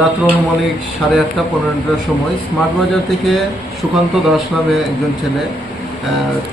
রাত্র অনুমানিক সাড়ে আটটা পনেরোটার সময়। স্মার্ট বাজার থেকে সুকান্ত দাস নামে একজন ছেলে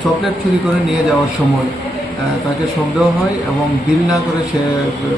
চকলেট চুরি করে নিয়ে যাওয়ার সময় তাকে সন্দেহ হয় এবং বিল না করে সে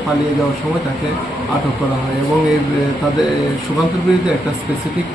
পালিয়ে যাওয়ার সময় তাকে আটক করা হয়। এবং এই, তাদের, সুকান্তর বিরুদ্ধে একটা স্পেসিফিক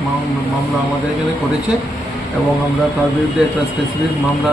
মামলা আমাদের এখানে করেছে এবং আমরা তার বিরুদ্ধে একটা স্পেসিফিক মামলা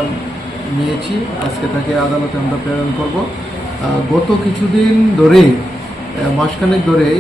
নিয়েছি। আজকে তাকে আদালতে আমরা প্রেরণ করব। গত কিছুদিন ধরেই মাসখানেক ধরেই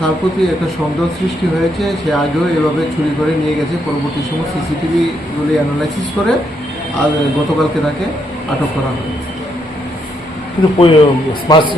তার প্রতি একটা সন্দেহ সৃষ্টি হয়েছে। সে আগেও এভাবে চুরি করে নিয়ে গেছে। পরবর্তী সময় সিসিটিভিগুলি অ্যানালাইসিস করে আর গতকালকে তাকে আটক করা হয়। কিন্তু স্মার্ট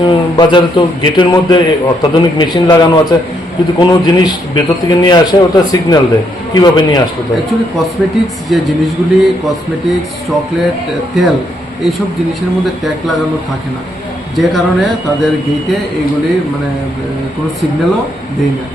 বাজারে তো গেটের মধ্যে অত্যাধুনিক মেশিন লাগানো আছে। যদি কোনো জিনিস ভেতর থেকে নিয়ে আসে ওটা সিগন্যাল দেয়। কীভাবে নিয়ে আসতে তাই অ্যাকচুয়ালি কসমেটিক্স যে জিনিসগুলি কসমেটিক্স চকলেট তেল এইসব জিনিসের মধ্যে ট্যাগ লাগানো থাকে না। যে কারণে তাদের গেটে এইগুলি মানে কোনো সিগন্যালও দেয় না।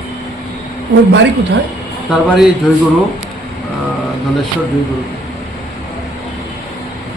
ওর বাড়ি কোথায়? তার বাড়ি জয়গুরু ধনেশ্বর ধলেশ্বর জয়গুরু।